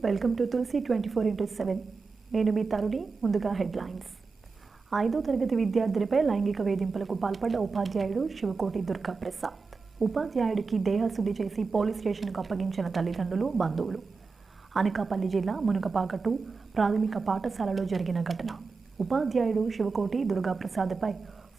Welcome to Tulasi twenty four into seven. నేను మీ తరుణి ముందుగా హెడ్లైన్స్. ఐదో తరగతి విద్యార్థినిపై లైంగిక వేధింపులకు పాల్పడ్డ ఉపాధ్యాయుడు శివకోటి దుర్గా ప్రసాద్. ఉపాధ్యాయుడికి దేహశుద్ధి చేసి పోలీస్ స్టేషన్కు అప్పగించిన తల్లిదండ్రులు బంధువులు. అనకాపల్లి జిల్లా మునకపాకటు ప్రాథమిక పాఠశాలలో జరిగిన ఘటన. ఉపాధ్యాయుడు శివకోటి దుర్గా ప్రసాద్పై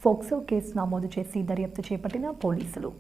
ఫోక్సో కేసు నమోదు చేసి దర్యాప్తు చేపట్టిన పోలీసులు.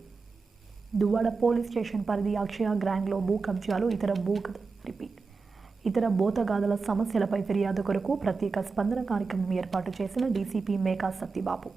దువ్వాడ పోలీస్ స్టేషన్ పరిధి అక్షయ గ్రాంగ్లో భూ కబ్జాలు ఇతర భూ రిపీట్. ఇతర బోతగాదుల సమస్యలపై ఫిర్యాదు కొరకు ప్రత్యేక స్పందన కార్యక్రమం ఏర్పాటు చేసిన డీసీపీ మేకా సత్యబాబు.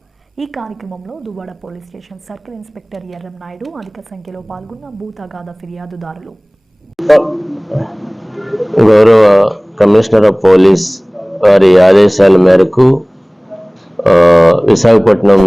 ఈ కార్యక్రమంలో Duvvada police station circle inspector Erram Naidu అధిక సంఖ్యలో పాల్గొన్న బూతగాద ఫిర్యాదుదారులు. గౌరవ కమిషనర్ ఆఫ్ పోలీస్ వారి ఆదేశాల మేరకు విశాఖపట్నం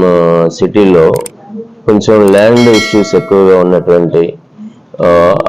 సిటీలో కొంచెం ల్యాండ్ ఇష్యూస్ ఎక్కువగా ఉన్నటువంటి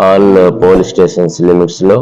ఆల్ పోలీస్ స్టేషన్స్ లిమిట్స్లో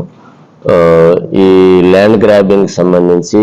ఈ ల్యాండ్ గ్రాబింగ్ సంబంధించి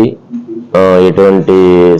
ఎటువంటి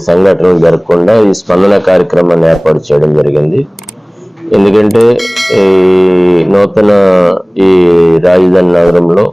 సంఘటనలు జరగకుండా ఈ స్పందన కార్యక్రమాన్ని ఏర్పాటు చేయడం జరిగింది. ఎందుకంటే ఈ నూతన ఈ రాజధాని నగరంలో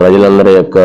ప్రజలందరి యొక్క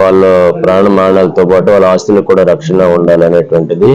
వాళ్ళ ప్రాణమానాలతో పాటు వాళ్ళ ఆస్తులకు కూడా రక్షణ ఉండాలనేటువంటిది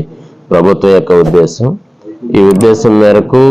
ప్రభుత్వం యొక్క ఉద్దేశం. ఈ ఉద్దేశం మేరకు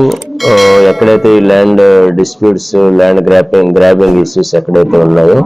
ఎక్కడైతే ఈ land disputes land grapping grabbing issues ఎక్కడైతే ఉన్నాయో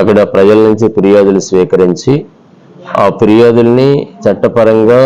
అక్కడ ప్రజల నుంచి ఫిర్యాదులు స్వీకరించి ఆ ఫిర్యాదుల్ని చట్టపరంగా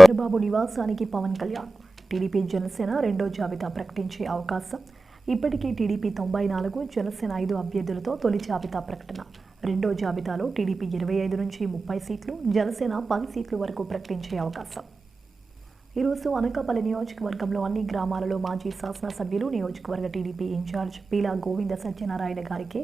చంద్రబాబు నివాసానికి పవన్ కళ్యాణ్ టీడీపీ జనసేన రెండో జాబితా ప్రకటించే అవకాశం. ఇప్పటికీ టీడీపీ తొంభై నాలుగు జనసేన ఐదు అభ్యర్థులతో తొలి జాబితా ప్రకటన. రెండో జాబితాలో టీడీపీ ఇరవై ఐదు నుంచి ముప్పై సీట్లు జనసేన పది సీట్లు వరకు ప్రకటించే అవకాశం. ఈరోజు అనకాపల్లి నియోజకవర్గంలో అన్ని గ్రామాలలో మాజీ శాసనసభ్యులు నియోజకవర్గ టీడీపీ ఇన్ఛార్జ్ పీలా గోవింద సత్యనారాయణ గారికి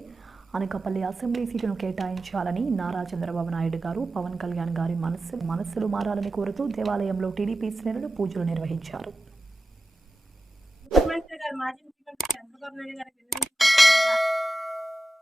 అనకాపల్లి అసెంబ్లీ సీటును కేటాయించాలని నారా చంద్రబాబు నాయుడు గారు పవన్ కళ్యాణ్ గారి మనస్సు మనస్సులు మారాలని కోరుతూ దేవాలయంలో టీడీపీ శ్రేణులు పూజలు నిర్వహించారు.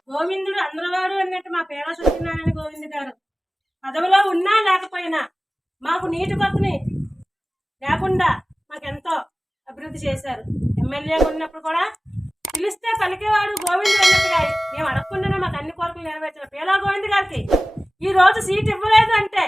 గోవిందుడు అందరవాడు అన్నట్టు మా పేర సత్యనారాయణ గోవింద్ గారు. పదవిలో ఉన్నా లేకపోయినా మాకు నీటి కొరతని లేకుండా మాకెంతో అభివృద్ధి చేశారు. ఎమ్మెల్యేగా ఉన్నప్పుడు కూడా పిలిస్తే పలికేవాడు గోవిందుడు గారి మేము అడగకుండానే మాకు అన్ని కోరికలు నెరవేర్చిన పేలా గోవింద్ గారికి ఈ రోజు సీట్ ఇవ్వలేదు అంటే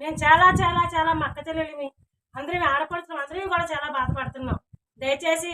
మేము చాలా చాలా చాలా మక్క చెల్లెలిమి. అందరం ఆడపడుతున్నాం అందరం కూడా చాలా బాధపడుతున్నాం. దయచేసి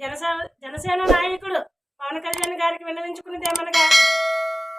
జనసేన జనసేన నాయకుడు పవన్ కళ్యాణ్ గారికి విన్నవించుకున్నది ఏమనగా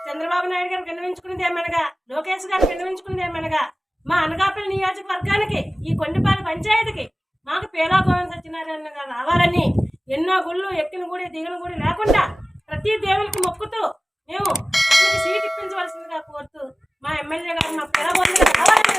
చంద్రబాబు నాయుడు గారికి విన్నవించుకున్నది ఏమనగా లోకేష్ గారికి విన్నవించుకున్నది ఏమనగా మా అనకాపల్లి నియోజకవర్గానికి ఈ కొండపాలి పంచాయతీకి మాకు గోవింద సత్యనారాయణ గారు రావాలని ఎన్నో గుళ్ళు ఎక్కిన గుడి దిగిన గుడి లేకుండా ప్రతి దేవునికి మొక్కుతూ మేము అతనికి సీట్ ఇప్పించవలసిందిగా కోరుతూ మా ఎమ్మెల్యే గారు మా గారు రావాలని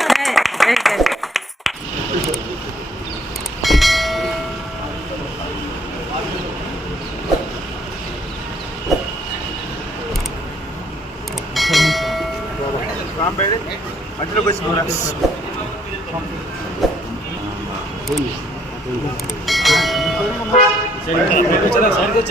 మధ్యలోకి వచ్చి పోరా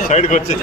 సైడ్కి వచ్చి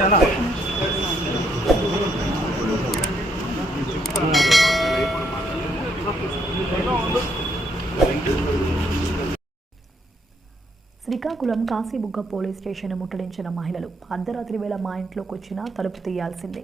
శ్రీకాకుళం కాశీబుగ్గ పోలీస్ స్టేషన్ ముట్టడించిన మహిళలు అర్ధరాత్రి వేళ మా ఇంట్లోకి వచ్చినా తలుపు తీయాల్సిందే.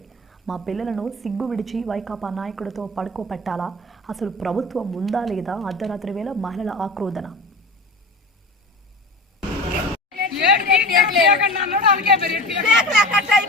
మా పిల్లలను సిగ్గు విడిచి వైకాపా నాయకుడితో పడుకోపెట్టాలా అసలు ప్రభుత్వం ఉందా లేదా? అర్ధరాత్రి వేళ మహిళల ఆక్రోదన. మరి